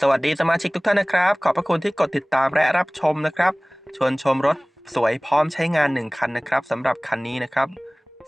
สวัสดีสมาชิกทุกท่านนะครับ ขอบพระคุณที่กดติดตามและรับชมนะครับ ชวนชมรถสวยพร้อมใช้งาน 1 คันนะครับสำหรับคันนี้นะครับ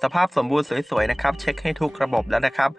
สภาพสมบูรณ์สวยๆนะครับ เช็คให้ทุกระบบแล้วนะครับ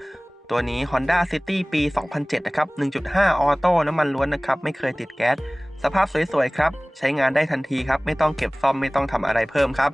ตัวนี้ Honda City ปี 2007 นะครับ 1.5 ออโต้น้ำมันล้วนนะครับ ไม่เคยติดแก๊ส สภาพสวยๆครับ ใช้งานได้ทันทีครับ ไม่ต้องเก็บซ่อมไม่ต้องทำอะไรเพิ่มครับ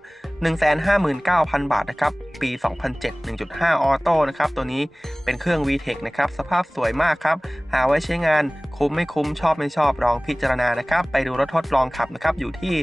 159,000 บาทนะครับ ปี 2007 1.5 ออโต้นะครับ ตัวนี้เป็นเครื่อง VTEC นะครับ สภาพสวยมากครับ หาไว้ใช้งานคุ้มไม่คุ้มชอบไม่ชอบลองพิจารณานะครับ ไปดูรถทดลองขับนะครับ อยู่ที่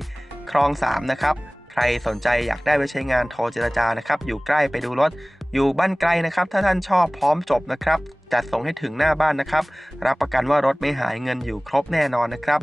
คลอง 3 นะครับ ใครสนใจอยากได้ไว้ใช้งานโทรเจรจานะครับ อยู่ใกล้ไปดูรถอยู่บ้านไกลนะครับ ถ้าท่านชอบพร้อมจบนะครับ จัดส่งให้ถึงหน้าบ้านนะครับ รับประกันว่ารถไม่หายเงินอยู่ครบแน่นอนนะครับ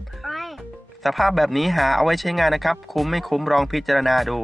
สภาพแบบนี้หาเอาไว้ใช้งานนะครับ คุ้มไม่คุ้มลองพิจารณาดู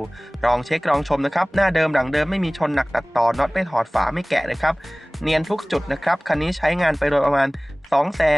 ลองเช็คลองชมนะครับ หน้าเดิมหลังเดิมไม่มีชนหนักตัดต่อน็อตไม่ถอดฝาไม่แกะเลยครับ เนียนทุกจุดนะครับ คันนี้ใช้งานไปโดยประมาณ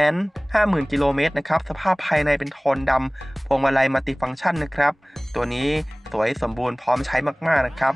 250,000 กิโลเมตรนะครับ สภาพภายในเป็นโทนดำพวงมาลัยมัลติฟังก์ชันนะครับ ตัวนี้สวยสมบูรณ์พร้อมใช้มากๆนะครับ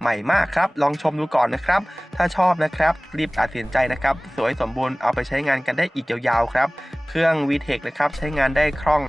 ใหม่มากครับ ลองชมดูก่อนนะครับ ถ้าชอบนะครับ รีบตัดสินใจนะครับ สวยสมบูรณ์เอาไปใช้งานกันได้อีกยาวๆครับ เครื่อง VTEC นะครับ ใช้งานได้คล่อง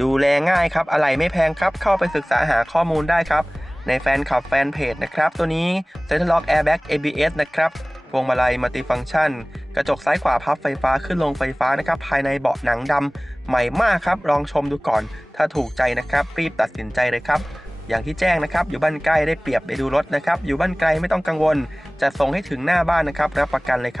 ดูแลง่ายครับอะไรไม่แพงครับ เข้าไปศึกษาหาข้อมูลได้ครับ ในแฟนคลับแฟนเพจนะครับ ตัวนี้ Center Lock Airbag ABS นะครับพวงมาลัยมัลติฟังก์ชัน กระจกซ้ายขวาพับไฟฟ้าขึ้นลงไฟฟ้านะครับ ภายในเบาะหนังดำใหม่มากครับ ลองชมดูก่อน ถ้าถูกใจนะครับ รีบตัดสินใจเลยครับ อย่างที่แจ้งนะครับ อยู่บ้านใกล้ได้เปรียบไปดูรถนะครับ อยู่บ้านไกลไม่ต้องกังวล จะส่งให้ถึงหน้าบ้านนะครับ รับประกันเลยค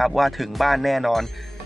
รับว่าถึงบ้านแน่นอน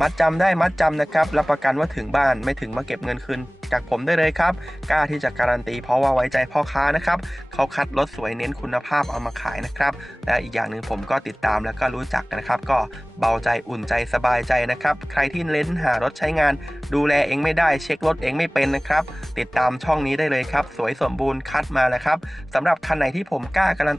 มัดจำได้มัดจำนะครับ รับประกันว่าถึงบ้านไม่ถึงมาเก็บเงินคืน จากผมได้เลยครับ กล้าที่จะการันตีเพราะว่าไว้ใจพ่อค้านะครับเขาคัดรถสวยเน้นคุณภาพเอามาขายนะครับ และอีกอย่างหนึ่งผมก็ติดตามแล้วก็รู้จักนะครับ ก็เบาใจอุ่นใจสบายใจนะครับ ใครที่เล่นหารถใช้งาน ดูแลเองไม่ได้เช็ครถเองไม่เป็นนะครับ ติดตามช่องนี้ได้เลยครับ สวยสมบูรณ์คัดมาแล้วครับสำหรับคันไหนที่ผมกล้าการัน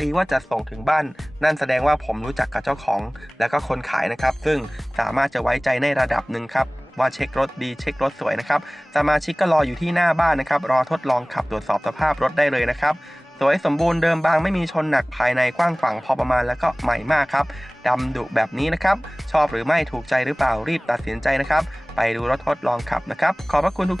ตีว่าจะส่งถึงบ้าน นั่นแสดงว่าผมรู้จักกับเจ้าของ แล้วก็คนขายนะครับ ซึ่งสามารถจะไว้ใจในระดับหนึ่งครับ ว่าเช็ครถดีเช็ครถสวยนะครับสมาชิกก็รออยู่ที่หน้าบ้านนะครับรอทดลองขับตรวจสอบสภาพรถได้เลยนะครับสวยสมบูรณ์เดิมบางไม่มีชนหนักภายในกว้างขวางพอประมาณแล้วก็ใหม่มากครับดำดุแบบนี้นะครับ ชอบหรือไม่ถูกใจหรือเปล่ารีบตัดสินใจนะครับ ไปดูรถทดลองขับนะครับ ขอบพระคุณทุก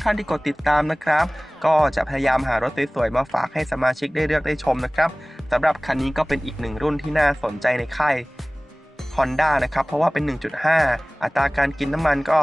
ท่านที่กดติดตามนะครับ ก็จะพยายามหารถสวยๆมาฝากให้สมาชิกได้เลือกได้ชมนะครับสำหรับคันนี้ก็เป็นอีกหนึ่งรุ่นที่น่าสนใจในค่าย Honda นะครับ เพราะว่าเป็น 1.5 อัตราการกินน้ำมันก็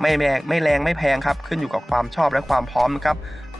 ไม่แรงไม่แรงไม่แพงครับ ขึ้นอยู่กับความชอบและความพร้อมนะครับ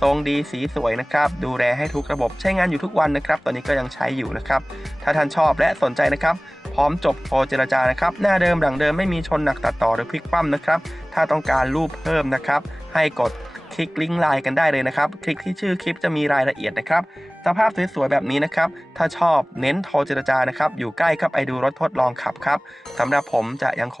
ทรงดีสีสวยนะครับ ดูแลให้ทุกระบบใช้งานอยู่ทุกวันนะครับ ตอนนี้ก็ยังใช้อยู่นะครับ ถ้าท่านชอบและสนใจนะครับ พร้อมจบโทรเจรจานะครับ หน้าเดิมหลังเดิมไม่มีชนหนักตัดต่อหรือพลิกคว่ำนะครับ ถ้าต้องการรูปเพิ่มนะครับ ให้กดคลิกลิงก์ไลน์กันได้เลยนะครับ คลิกที่ชื่อคลิปจะมีรายละเอียดนะครับสภาพสวยๆแบบนี้นะครับ ถ้าชอบเน้นโทรเจรจานะครับ อยู่ใกล้ครับไปดูรถทดลองขับครับสำหรับผมจะยังค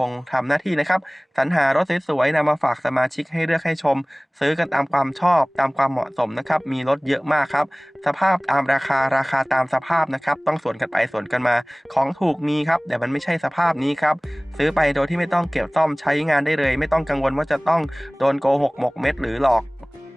งทำหน้าที่นะครับสรรหารถสวยๆนำมาฝากสมาชิกให้เลือกให้ชม ซื้อกันตามความชอบตามความเหมาะสมนะครับ มีรถเยอะมากครับ สภาพตามราคาราคาตามสภาพนะครับ ต้องสวนกันไปสวนกันมา ของถูกมีครับแต่มันไม่ใช่สภาพนี้ครับ ซื้อไปโดยที่ไม่ต้องเก็บซ่อมใช้งานได้เลย ไม่ต้องกังวลว่าจะต้องโดนโกหกหมกเม็ดหรือหลอก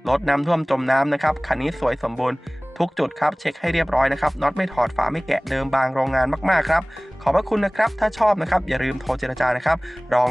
รถน้ำท่วมจมน้ำนะครับคันนี้สวยสมบูรณ์ ทุกจุดครับเช็คให้เรียบร้อยนะครับน็อตไม่ถอดฝาไม่แกะเดิมบางโรงงานมากๆครับขอบพระคุณนะครับ ถ้าชอบนะครับ อย่าลืมโทรเจรจานะครับลอง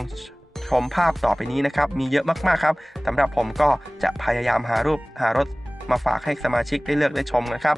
ชมภาพต่อไปนี้นะครับ มีเยอะมากๆครับสำหรับผมก็จะพยายามหารูปหารถมาฝากให้สมาชิกได้เลือกได้ชมนะครับ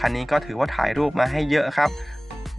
คันนี้ก็ถือว่าถ่ายรูปมาให้เยอะครับ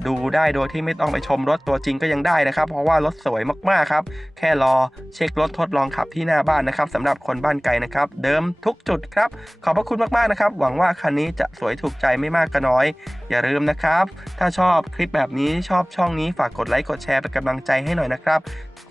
ดูได้โดยที่ไม่ต้องไปชมรถตัวจริงก็ยังได้นะครับ เพราะว่ารถสวยมากๆครับ แค่รอเช็ครถทดลองขับที่หน้าบ้านนะครับสำหรับคนบ้านไกลนะครับ เดิมทุกจุดครับ ขอบพระคุณมากๆนะครับ หวังว่าคันนี้จะสวยถูกใจไม่มากก็น้อย อย่าลืมนะครับ ถ้าชอบคลิปแบบนี้ชอบช่องนี้ฝากกดไลค์กดแชร์เป็นกำลังใจให้หน่อยนะครับ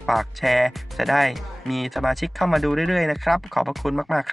ฝากแชร์จะได้มีสมาชิกเข้ามาดูเรื่อยๆนะครับ ขอบพระคุณมากๆครับ